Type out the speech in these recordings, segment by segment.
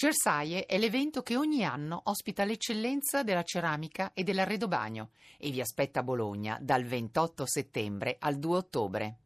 Cersaie è l'evento che ogni anno ospita l'eccellenza della ceramica e dell'arredobagno e vi aspetta a Bologna dal 28 settembre al 2 ottobre.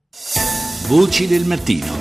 Voci del mattino.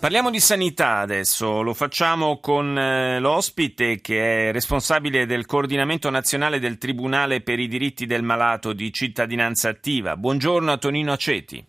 Parliamo di sanità adesso, lo facciamo con eh, l'ospite che è responsabile del coordinamento nazionale del Tribunale per i diritti del malato di cittadinanza attiva. Buongiorno a Tonino Aceti.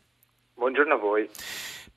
Buongiorno a voi.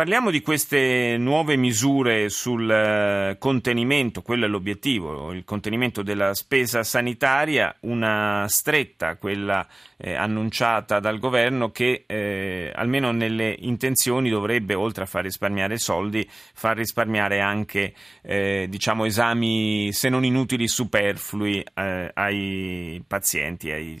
Parliamo di queste nuove misure sul eh, contenimento, quello è l'obiettivo, il contenimento della spesa sanitaria, una stretta, quella eh, annunciata dal governo che eh, almeno nelle intenzioni dovrebbe, oltre a far risparmiare soldi, far risparmiare anche eh, diciamo, esami se non inutili superflui eh, ai pazienti, ai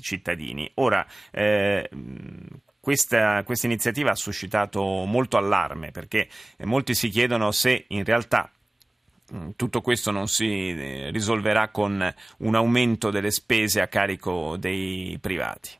cittadini. Ora, eh, questa, questa iniziativa ha suscitato molto allarme perché molti si chiedono se in realtà mm, tutto questo non si eh, risolverà con un aumento delle spese a carico dei privati.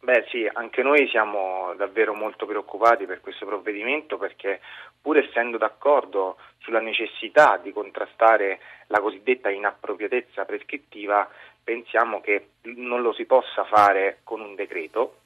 Beh sì, anche noi siamo davvero molto preoccupati per questo provvedimento perché pur essendo d'accordo sulla necessità di contrastare la cosiddetta inappropriatezza prescrittiva, pensiamo che non lo si possa fare con un decreto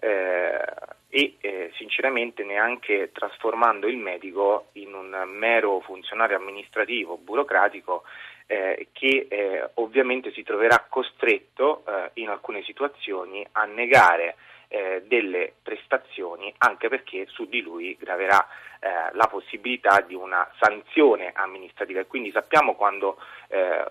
eh, e eh, sinceramente neanche trasformando il medico in un mero funzionario amministrativo, burocratico, eh, che eh, ovviamente si troverà costretto eh, in alcune situazioni a negare eh, delle prestazioni anche perché su di lui graverà eh, la possibilità di una sanzione amministrativa. E quindi sappiamo quando eh,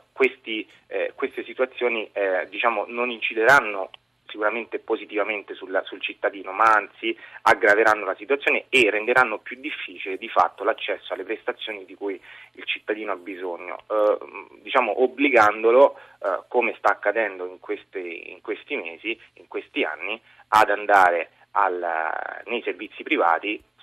questi, queste situazioni diciamo, non incideranno sicuramente positivamente sul, sul, cittadino, ma anzi aggraveranno la situazione e renderanno più difficile di fatto l'accesso alle prestazioni di cui il cittadino ha bisogno, eh, diciamo obbligandolo, eh, come sta accadendo in questi, in questi, mesi, in questi anni, ad andare al, nei servizi privati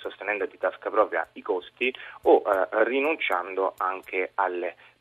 sostenendo di tasca propria i costi o eh, rinunciando anche alle prestazioni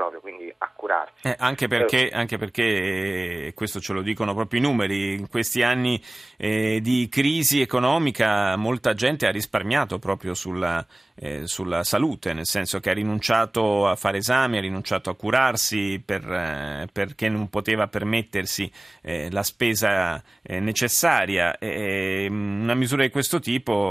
proprio, quindi a curarsi. Eh, anche, perché, anche perché, eh, questo ce lo dicono proprio i numeri, in questi anni eh, di crisi economica molta gente ha risparmiato proprio sulla, eh, sulla, salute, nel senso che ha rinunciato a fare esami, ha rinunciato a curarsi per, eh, perché non poteva permettersi eh, la spesa necessaria. una misura di questo tipo,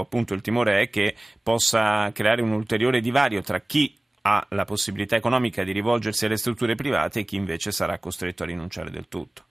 appunto, il timore è che possa creare un ulteriore divario tra chi ha la possibilità economica di rivolgersi alle strutture private e chi invece sarà costretto a rinunciare del tutto.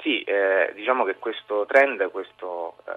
Sì, eh, diciamo che questo trend, questo eh,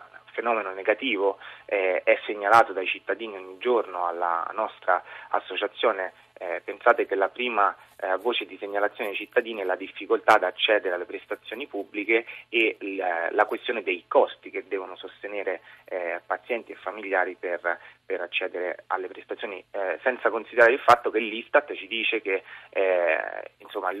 fenomeno negativo eh, è segnalato dai cittadini ogni giorno alla nostra associazione eh, pensate che la prima eh, voce di segnalazione ai cittadini la difficoltà ad accedere alle prestazioni pubbliche e l- la questione dei costi che devono sostenere eh, pazienti e familiari per, per accedere alle prestazioni, eh, senza considerare il fatto che l'Istat ci dice che eh, insomma, il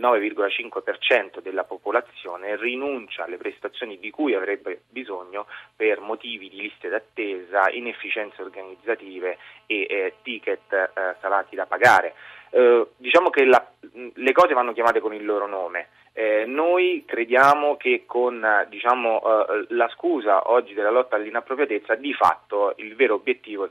9,5% della popolazione rinuncia alle prestazioni di cui avrebbe bisogno per motivi di liste d'attesa, inefficienze organizzative e eh, ticket salati da pagare. Eh, diciamo che la, le cose vanno chiamate con il loro nome. Eh, noi crediamo che con diciamo, eh, la scusa oggi della lotta all'inappropriatezza, di fatto il vero obiettivo è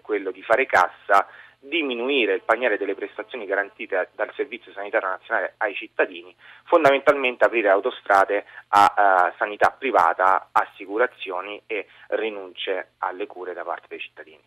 quello di fare cassa diminuire il paniere delle prestazioni garantite dal Servizio Sanitario Nazionale ai cittadini, fondamentalmente aprire autostrade a, a sanità privata, assicurazioni e rinunce alle cure da parte dei cittadini.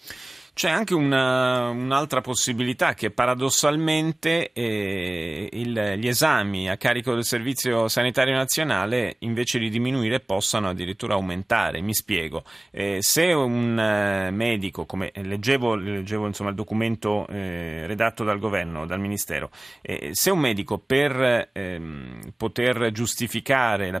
C'è anche una, un'altra possibilità che paradossalmente eh, il, gli esami a carico del Servizio Sanitario Nazionale invece di diminuire possano addirittura aumentare. Mi spiego. Eh, se un eh, medico, come leggevo, leggevo insomma, il documento eh, redatto dal governo, dal Ministero, eh, se un medico per ehm, poter giustificare la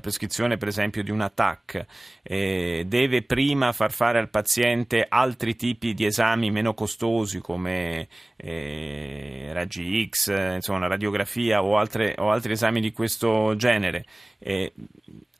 prescrizione per esempio di un TAC eh, deve prima far fare al paziente altri tipi di esami meno costosi come eh, raggi X, insomma, radiografia o, altre, o, altri esami di questo genere, eh,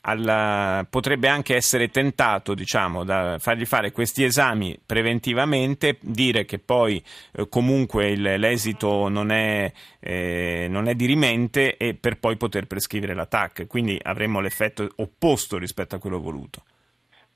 alla, potrebbe anche essere tentato diciamo, da fargli fare questi esami preventivamente, dire che poi eh, comunque il, l'esito non è, eh, non è dirimente e per poi poter prescrivere la TAC, quindi avremmo l'effetto opposto rispetto a quello voluto.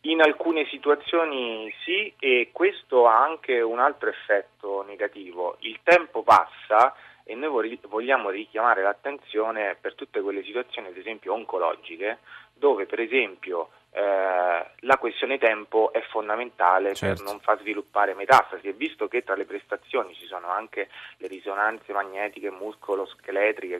In alcune situazioni sì e questo ha anche un altro effetto negativo. Il tempo passa e noi vogliamo richiamare l'attenzione per tutte quelle situazioni, ad esempio oncologiche, dove per esempio eh, la questione tempo è fondamentale certo. per non far sviluppare metastasi e visto che tra le prestazioni ci sono anche le risonanze magnetiche muscolo-scheletriche,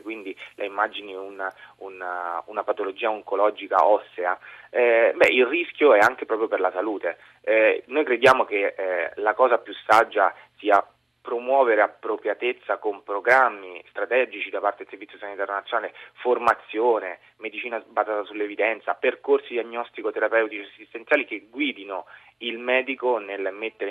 quindi le immagini una, una, una patologia oncologica ossea, eh, beh, il rischio è anche proprio per la salute. Eh, noi crediamo che eh, la cosa più saggia sia promuovere appropriatezza con programmi strategici da parte del Servizio Sanitario Nazionale, formazione, medicina basata sull'evidenza, percorsi diagnostico-terapeutici assistenziali che guidino il medico nel mettere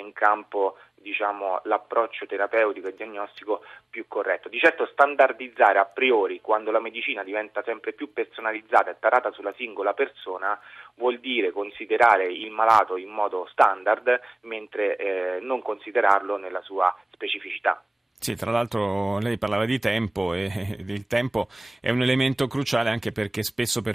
in campo diciamo, l'approccio terapeutico e diagnostico più corretto. Di certo standardizzare a priori quando la medicina diventa sempre più personalizzata e tarata sulla singola persona vuol dire considerare il malato in modo standard mentre eh, non considerarlo nella sua specificità. Sì, tra l'altro lei parlava di tempo e il tempo è un elemento cruciale anche perché spesso per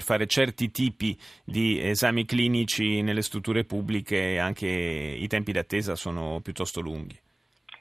fare certi tipi di esami clinici nelle strutture pubbliche anche i tempi d'attesa sono piuttosto lunghi.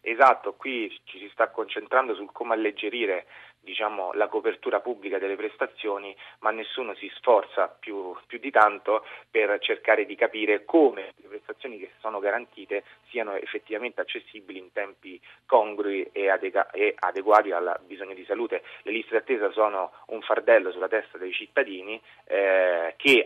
Esatto, qui ci si sta concentrando sul come alleggerire diciamo, la copertura pubblica delle prestazioni, ma nessuno si sforza più, più, di tanto per cercare di capire come prestazioni che sono garantite siano effettivamente accessibili in tempi congrui e, adega- e adeguati al bisogno di salute. Le liste d'attesa sono un fardello sulla testa dei cittadini eh, che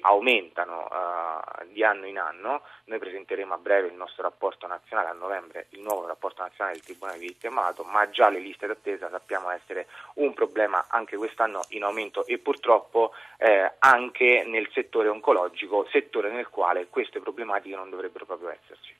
aumentano eh, di anno in anno. Noi presenteremo a breve il nostro rapporto nazionale a novembre, il nuovo rapporto nazionale del Tribunale di diritto malato, ma già le liste d'attesa sappiamo essere un problema anche quest'anno in aumento e purtroppo eh, anche nel settore oncologico, settore nel quale queste problematiche non dovrebbero proprio esserci.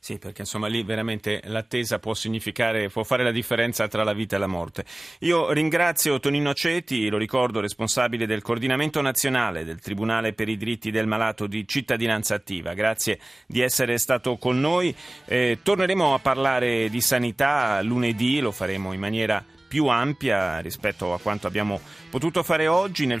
Sì, perché insomma lì veramente l'attesa può significare, può fare la differenza tra la vita e la morte. Io ringrazio Tonino Ceti, lo ricordo, responsabile del coordinamento nazionale del Tribunale per i diritti del malato di cittadinanza attiva. Grazie di essere stato con noi. Eh, torneremo a parlare di sanità lunedì, lo faremo in maniera più ampia rispetto a quanto abbiamo potuto fare oggi. Nel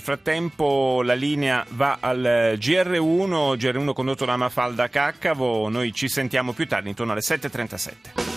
frattempo la linea va al GR1, GR1 condotto da Mafalda Caccavo. Noi ci sentiamo più tardi, intorno alle 7.37.